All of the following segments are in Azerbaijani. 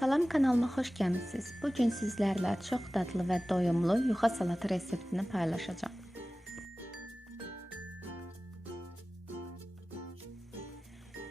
Salam kanalıma xoş gəlmisiniz. Bu gün sizlərlə çox dadlı və doyumlu yuxa salatı reseptini paylaşacağam.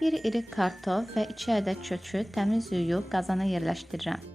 Bir iri kartof və 2 ədəd kökü təmiz yuyub qazana yerləşdirirəm.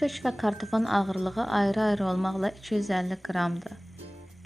Kök və kartofun ağırlığı ayrı-ayrı olmaqla 250 qramdır.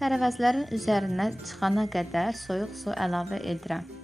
Tərəvəzlərin üzərinə çıxana qədər soyuq su əlavə edirəm.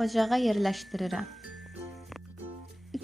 Ocağa yerləşdirirəm.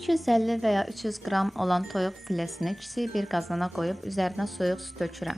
250 və ya 300 qram olan toyuq filesini kiçik bir qazana qoyub üzərinə soyuq su tökürəm.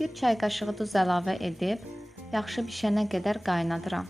1 çay qaşığı duz əlavə edib yaxşı bişənə qədər qaynadıram.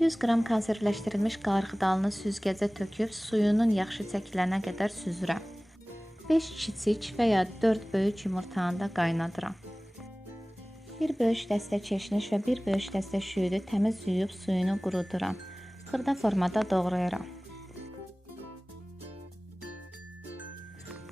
100 qram konservləşdirilmiş qarğıdalını süzgəcə töküb suyunun yaxşı çəkilənə qədər süzürəm. 5 kiçik və ya 4 böyük yumurtanı da qaynadıram. 1 böyük dəstə keşniş və 1 böyük dəstə şüyüdü təmiz yuyub suyunu quruduram. Xırda formada doğrayıram.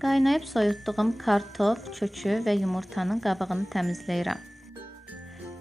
Qaynayıb soyutduğum kartof, kökü və yumurtanın qabığını təmizləyirəm.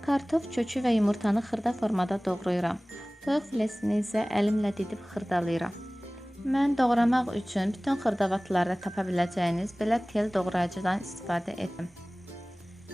Kartof, kökü və yumurtanı xırda formada doğrayıram. Toyuq filesini isə əlimlə didib xırdalayıram. Mən doğramaq üçün bütün xırdavatlarda tapa biləcəyiniz belə tel doğrayıcıdan istifadə etdim.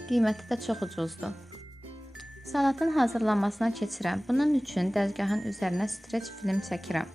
Qiyməti də çox ucuzdur. Salatın hazırlanmasına keçirəm. Bunun üçün dəzgahın üzərinə streç film çəkirəm.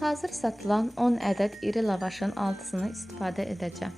Hazır satılan 10 ədəd iri lavaşın altısını istifadə edəcəm.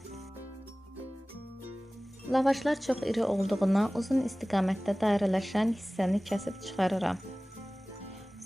Lavaşlar çox iri olduğundan uzun istiqamətdə dairələşən hissəni kəsib çıxarıram.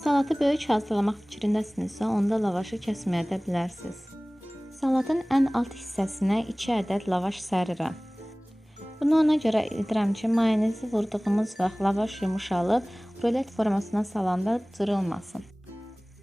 Salatı böyük hazırlamaq fikrindəsinizsə, onda lavaşı kəsməyə də bilərsiniz. Salatın ən alt hissəsinə 2 ədəd lavaş sərirəm. Bunu ona görə edirəm ki, mayonezi vurduğumuz vaxt lavaş yumşalıb, rulet formasına salanda cırılmasın.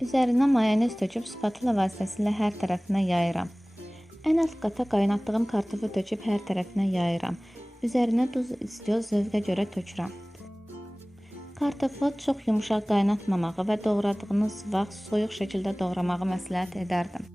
Üzərinə mayonez töküb spatula vasitəsilə hər tərəfinə yayıram. Ən alt qata qaynatdığım kartofu töküb hər tərəfinə yayıram. Üzərinə duz istiyor zövqə görə tökürəm. Kartofu çox yumşaq qaynatmamağı və doğradığınız vaxt soyuq şəkildə doğramağı məsləhət edərdim.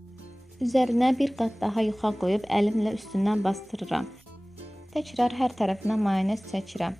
Üzərinə bir qat daha yuxa qoyub əlimlə üstündən bastırıram. Təkrar hər tərəfinə mayonez çəkirəm.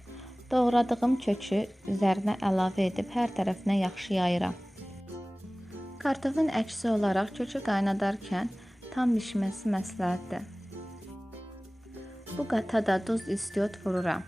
Doğradığım kökü üzərinə əlavə edib hər tərəfinə yaxşı yayıram. Kartofun əksi olaraq kökü qaynadarkən tam bişməsi məsləhətdir. Bu qata da duz istiot vururam.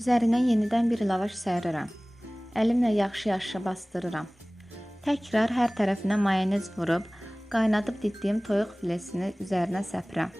Üzərinə yenidən bir lavaş sərirəm. Əlimlə yaxşı-yaxşı bastırıram. Təkrar hər tərəfinə mayonez vurub qaynadıb ditdiyim toyuq filesini üzərinə səpirəm.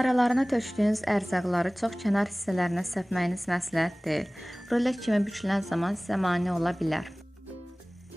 Aralarına tökdüyünüz ərzaqları çox kənar hissələrinə səpməyiniz məsləhət deyil. Rulet kimi bükülən zaman sizə mane ola bilər.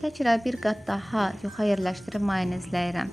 Təkrar bir qat daha yuxa yerləşdirib mayonezləyirəm.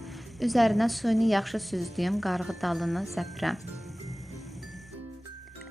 Üzərinə suyunu yaxşı süzdüyüm qarğı dalını səpirəm.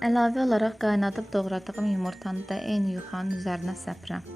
Əlavə olaraq qaynadıb doğradığım yumurtanı da eyni yuxanın üzərinə səpirəm.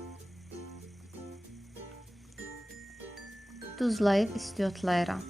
Duzlayıb istiotlayıram.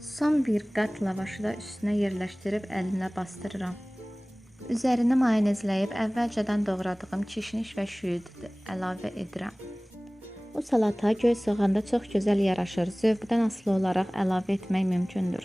Son bir qat lavaşı da üstünə yerləşdirib əlimlə bastırıram. Üzərini mayonezləyib əvvəlcədən doğradığım kişniş və şüyüd əlavə edirəm. Bu salata göy soğanda çox gözəl yaraşır. Zövqdən asılı olaraq əlavə etmək mümkündür.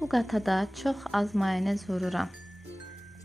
Bu qatada çox az mayonez vururam.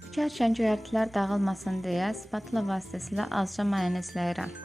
Bükərkən göyərtilər dağılmasın deyə spatula vasitəsilə azca mayonezləyirəm.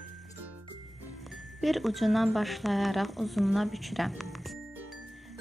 Bir ucundan başlayaraq uzununa bükürəm.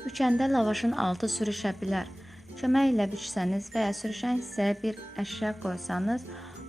Bükəndə lavaşın altı sürüşə bilər. Kömək ilə biçsəniz və ya sürüşən hissəyə bir əşya qoysanız,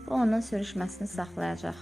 bu onun sürüşməsini saxlayacaq.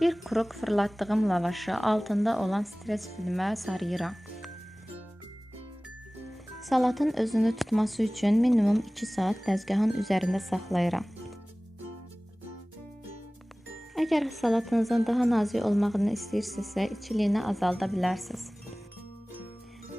Bir kruq fırlatdığım lavaşı altında olan stres filmə sarıyıram. Salatın özünü tutması üçün minimum 2 saat dəzgahın üzərində saxlayıram. Əgər salatınızın daha nazik olmağını istəyirsinizsə, içiliyini azalda bilərsiniz.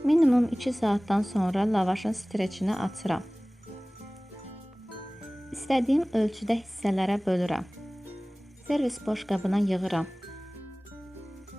Minimum 2 saatdan sonra lavaşın streçini açıram. İstədiyim ölçüdə hissələrə bölürəm. Servis boşqabına yığıram.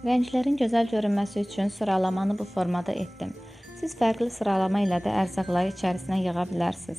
Rənglərin gözəl görünməsi üçün sıralamanı bu formada etdim. Siz fərqli sıralama ilə də ərzaqları içərisinə yığa bilərsiniz.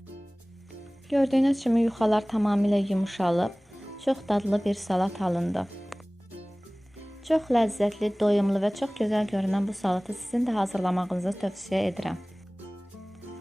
Gördüyünüz kimi yuxalar tamamilə yumşalıb, çox dadlı bir salat alındı. Çox ləzzətli, doyumlu və çox gözəl görünən bu salatı sizin də hazırlamağınızı tövsiyə edirəm.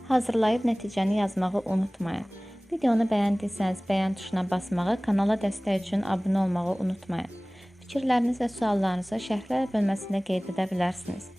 Hazırlayıb nəticəni yazmağı unutmayın. Videonu bəyəndiysəniz bəyən tuşuna basmağı, kanala dəstək üçün abunə olmağı unutmayın. Fikirləriniz və suallarınızı şərhlər bölməsində qeyd edə bilərsiniz.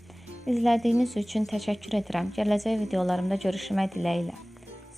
İzlədiyiniz üçün təşəkkür edirəm. Gələcək videolarımda görüşmək diləyilə.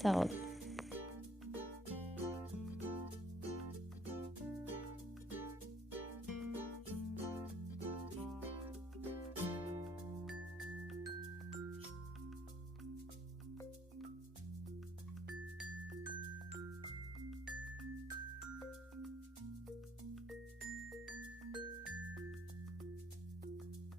Sağ olun.